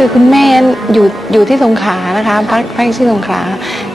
คือคุณแม่อยู่อยู่ที่สงขลานะคะพักพักที่สงขลา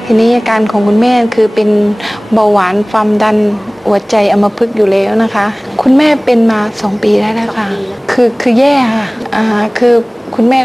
ทีนี้อาการของคุณแม่คือเป็นเบาหวานความดันหัวใจอัมพฤกษ์อยู่แล้วนะคะ คุณแม่เป็นมาสองปีได้แล้วค่ะ คือคือแย่ค่ะอ่าคือคุณแม่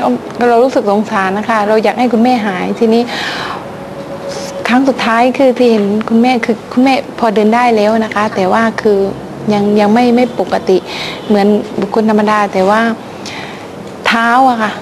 เรารู้สึกสงสารนะคะ เราอยากให้คุณแม่หายทีนี้ครั้งสุดท้ายคือที่เห็นคุณแม่คือคุณแม่พอเดินได้แล้วนะคะ แต่ว่าคือยังยังไม่ไม่ปกติเหมือนบุคคลธรรมดาแต่ว่าเท้าอะค่ะ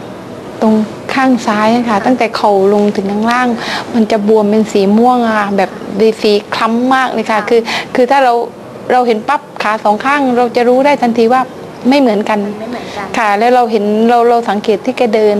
รงข้างซ้ายอะค่ะ ตั้งแต่เข่าลงถึงข้างล่าง มันจะบวมเป็นสีม่วงอะค่ะแบบดีสีคล้ำมากเลยค่ะ คือ คือถ้าเราเราเห็นปั๊บขาสองข้างเราจะรู้ได้ทันทีว่าไม่เหมือนกัน ไม่เหมือนกัน ค่ะ แล้วเราเห็นเราเราสังเกตที่แกเดิน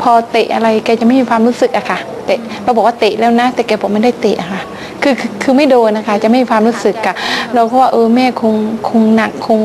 พอเตะอะไรแกจะไม่มีความรู้สึกอะค่ะเตะเราบอกว่าเตะแล้วนะ แต่แกบอกไม่ได้เตะอะค่ะ คือคือคือไม่โดนนะคะ จะไม่มีความรู้สึกอะเราก็ว่าเออแม่คงคงหนักคง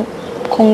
คง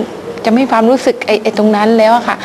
จะไม่มีความรู้สึกไอ้ไอ้ตรงนั้นแล้วอะค่ะ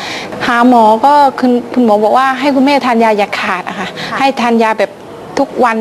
หาหมอก็คุณคุณหมอบอกว่าให้คุณแม่ทานยาอย่าขาดอะค่ะ ให้ทานยาแบบทุกวัน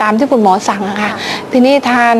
ตามที่คุณหมอสั่งอะค่ะ ทีนี้ทาน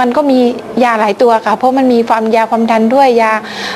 มันก็มียาหลายตัวค่ะ เพราะมันมีความยาความดันด้วยยา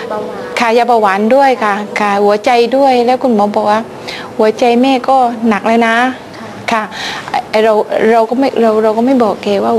เบาหวานค่ะยาเบาหวานด้วยค่ะค่ะ หัวใจด้วยแล้วคุณหมอบอกว่า หัวใจแม่ก็หนักเลยนะค่ะไอ้เราเราก็ไม่เราเราก็ไม่บอกแกว่า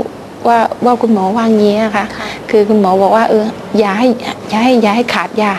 ว่าว่าคุณหมอว่างี้อะค่ะค่ะ คือคุณหมอบอกว่าเอออย่าให้อย่าให้อย่าให้ขาดยา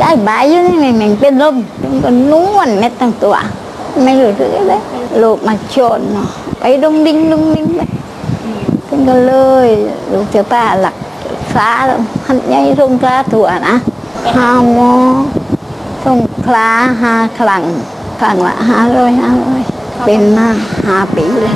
ยายบายอยู่นี่มันมันเป็นลมมันก็นวลเม็ดทั้งตัว ไม่รู้สึกอะไรลูกมาชนเนาะไปดุงดิ้งดุงดิ้งไปถึงก็เลยลูกเจ้าป้าหลักฟ้าหันใหญ่ตรงกลาถั่วนะหาหมอตรงคลาหาคลังฟังละห้าร้อยห้าร้อยเป็นมาห้าปีเลย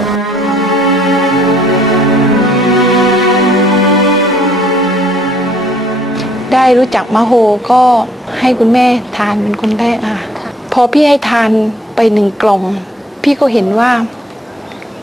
ได้รู้จักมะโฮก็ให้คุณแม่ทานเป็นคนแรกอะพอพี่ให้ทานไปหนึ่งกล่อง พี่ก็เห็นว่า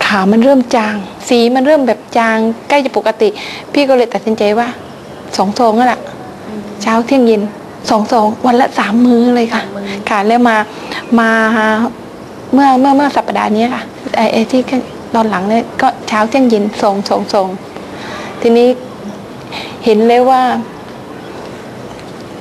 ขามันเริ่มจาง สีมันเริ่มแบบจางใกล้จะปกติ พี่ก็เลยตัดสินใจว่าสองซองนั่นแหละเช้าเที่ยงเย็นสองซองวันละสามมื้อเลยค่ะค่ะแล้วมามาเมื่อเมื่อเมื่อสัปดาห์นี้ค่ะไอ้ไอ้ที่ตอนหลังเนี่ยก็เช้าเที่ยงเย็นสองสองซองทีนี้เห็นเลยว่า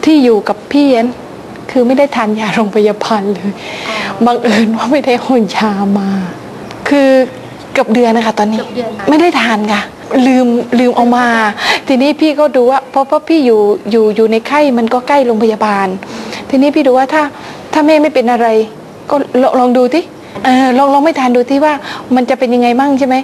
ที่อยู่กับพี่นั้นคือไม่ได้ทานยาโรงพยาบาลเลยบังเอิญว่าไม่ได้เอายามา คือเกือบเดือนนะคะ ตอนนี้เกือบเดือนค่ะไม่ได้ทานค่ะ ลืมลืมเอามา ทีนี้พี่ก็ดูว่าเพราะเพราะพี่อยู่อยู่อยู่ในไข้มันก็ใกล้โรงพยาบาล ทีนี้พี่ดูว่าถ้าถ้าแม่ไม่เป็นอะไร ก็ลองลองดูที่ เออลองลองไม่ทานดูที่ว่ามันจะเป็นยังไงมั่งใช่ไหม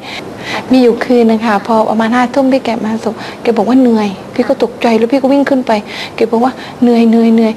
มีอยู่คืนนะคะพอประมาณห้าทุ่มพี่แกมาส่งแกบอกว่าเหนื่อย พี่ก็ตกใจแล้วพี่ก็วิ่งขึ้นไปแกบอกว่าเหนื่อยเหนื่อยเหนื่อย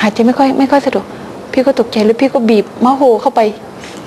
หายใจไม่ค่อยไม่ค่อยสะดวกพี่ก็ตกใจแล้วพี่ก็บีบมะโหเข้าไป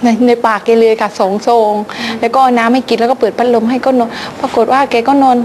ในในปากแกเลยค่ะสองซองแล้วก็น้ำให้กินแล้วก็เปิดพัดลมให้ก็นอนปรากฏว่าแกก็นอน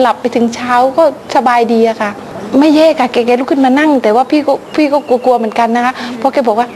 หลับไปถึงเช้าก็สบายดีอะค่ะ ไม่แย่ค่ะแกแกลุกขึ้นมานั่ง แต่ว่าพี่ก็พี่ก็กลัวๆเหมือนกันนะคะเพราะแกบอกว่า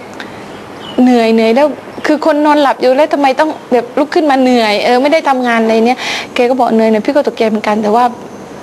เหนื่อยเหนื่อยแล้วคือคนนอนหลับอยู่แล้วทำไมต้องแบบลุกขึ้นมาเหนื่อยเออไม่ได้ทำงานอะไรเนี้ยแกก็บอกเหนื่อยเหนื่อยพี่ก็ตกใจเหมือนกัน แต่ว่า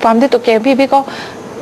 ความที่ตกใจพี่พี่ก็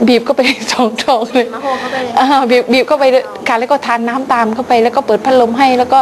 บีบเข้าไปสองซองเลยมะโฮเข้าไปเลยอ่าบีบบีบเข้าไปเลยค่ะแล้วก็ทานน้ำตามเข้าไปแล้วก็เปิดพัดลมให้แล้วก็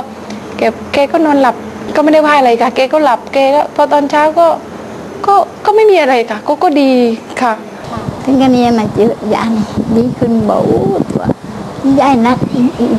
แกแกก็นอนหลับก็ไม่ได้ว่าอะไรค่ะแกก็หลับแกก็พอตอนเช้าก็ก็ก็ไม่มีอะไรค่ะ ก็ก็ดีค่ะถึงกันนี้มาเจอยานี่ดีขึ้นเบาตัวยายนัก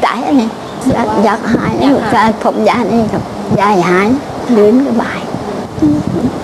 ตายอันนี้ อยากอยากหายลูกชายผมยานี่กับยายหายเดินก็บาย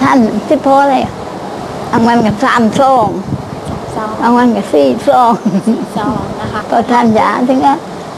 ท่านที่พอเลยบางวันกับสามซองซองบางวันกับสี่ซองซองนะคะก็ท่านยาถึงก็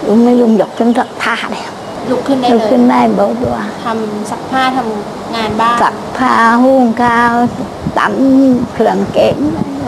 ลุงไม่ลุงหยกจนสักผ้าเลยลุกขึ้นได้ลุกเลยขึ้นได้เบาตัวทำซักผ้าทำงานบ้านสักผ้าหุ้งข้าวตำเครื่องเก่ง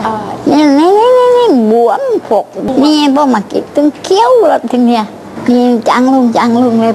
เอ่อนี่นี่นี่นี่นี่บวมปกนี่บ่มากินตึงเคี้ยวแล้วทีเนี้ย นี่จังลุงจังลุงเลย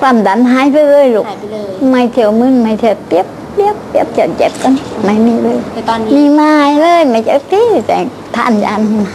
ความดันหายไปเลยลูกหายไปเลย ไม่เที่ยวมึนไม่เที่ยวเปียบเปียบเปียบเจ็บเจ็บกันไม่มีเลยแต่ตอนนี้มีไม่เลยไม่เจ็บที่แต่ท่านยันมา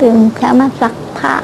ตื่นเช้ามาซักผ้า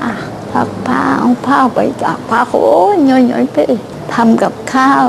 ซักผ้าเอาผ้าไปจากผ้าโอ้ยย่อยๆไปทำกับข้าว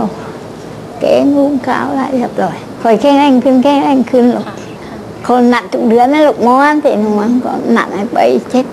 แกงหุงข้าวอะไรเรียบร้อยคอยแข็งแรงขึ้นแข็งแรงขึ้นลูกค่ะค่ะคนหนักทุกเดือนนะลูกม้อน thì nó ม้อนก็หนักให้ไปเช็ค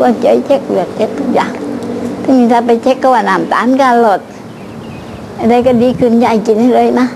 ว่าใจเช็คเลือดเช็คทุกอย่าง ที่มีถ้าไปเช็คก็ว่าน้ำตาลการลดอะไรก็ดีขึ้นยายกินให้เลยนะ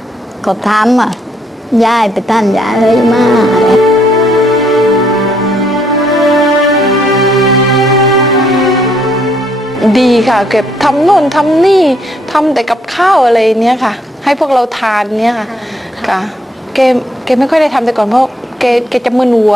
ก็ถามว่ายายไปท่านยายเลยมากยดีค่ะ เก็บทำโน่นทำนี่ทำแต่กับข้าวอะไรเนี้ยค่ะ ให้พวกเราทานเนี้ยค่ะค่ะแกแกไม่ค่อยได้ทำแต่ก่อนเพราะแกแกจะมึนหัว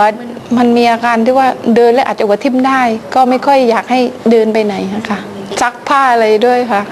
มันมีอาการที่ว่าเดินแล้วอาจจะหัวทิ่มได้ ก็ไม่ค่อยอยากให้เดินไปไหนค่ะ ซักผ้าอะไรด้วยค่ะ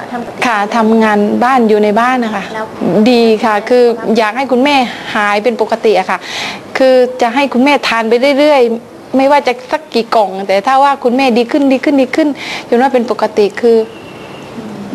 ค่ะทำงานบ้านอยู่ในบ้านนะคะแล้วดีค่ะ คืออยากให้คุณแม่หายเป็นปกติอะค่ะ คือจะให้คุณแม่ทานไปเรื่อยๆ ไม่ว่าจะสักกี่กล่อง แต่ถ้าว่าคุณแม่ดีขึ้นดีขึ้นดีขึ้นจนว่าเป็นปกติคือ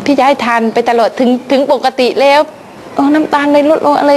พี่จะให้ทานไปตลอดถึงถึงปกติแล้วเออน้ำตาลไม่ลดลงอะไร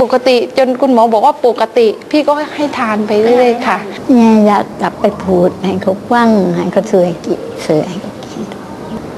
ปกติ จนคุณหมอบอกว่าปกติ พี่ก็ให้ทานไปเรื่อยๆค่ะเนี่ยอยากกลับไปพูดให้เขาฟังให้เขาช่วยกินช่วยให้เขากิน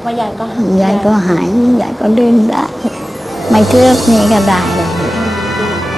ว่ายายก็ยายก็หายยายก็เดินได้ ไม่เทือกนี้ก็ได้เลย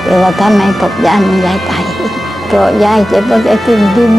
แต่ว่าถ้าไม่พบยายมันยายตายเพราะยายจะต้องไอ้ที่ดิน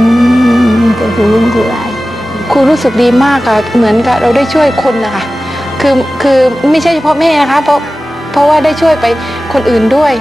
จะรู้คืออะไรครูรู้สึกดีมากค่ะเหมือนกับเราได้ช่วยคนนะคะคือคือไม่ใช่เฉพาะแม่นะคะเพราะเพราะว่าได้ช่วยไปคนอื่นด้วย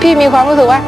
พี่มีความรู้สึกว่า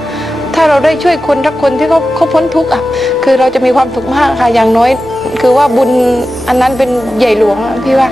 ถ้าเราได้ช่วยคนทักคนที่เขาเขาพ้นทุกข์อะคือเราจะมีความสุขมากค่ะอย่างน้อย คือว่าบุญอันนั้นเป็นใหญ่หลวงพี่ว่า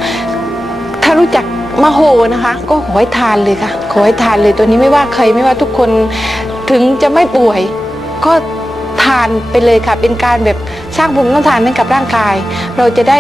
ถ้ารู้จักมาโหนะคะ ก็ขอให้ทานเลยค่ะขอให้ทานเลยตัวนี้ไม่ว่าใครไม่ว่าทุกคนถึงจะไม่ป่วย ก็ทานไปเลยค่ะ เป็นการแบบสร้างภูมิต้านทานให้กับร่างกาย เราจะได้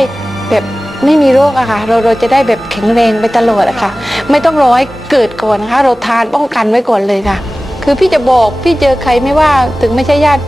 แบบไม่มีโรคอะค่ะเราเราจะได้แบบแข็งแรงไปตลอดอะค่ะ ไม่ต้องรอให้เกิดก่อนนะคะ เราทานป้องกันไว้ก่อนเลยค่ะ คือพี่จะบอกพี่เจอใครไม่ว่าถึงไม่ใช่ญาติ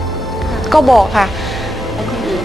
ก็บอกค่ะ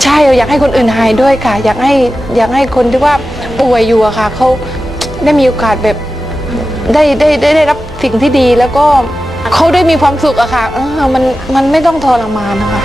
ใช่เราอยากให้คนอื่นหายด้วยค่ะ อยากให้อยากให้คนที่ว่าป่วยอยู่อะค่ะเขาได้มีโอกาสแบบได้ได้ได้ได้รับสิ่งที่ดีแล้วก็เขาได้มีความสุขอะค่ะเออมันมันไม่ต้องทรมานนะคะ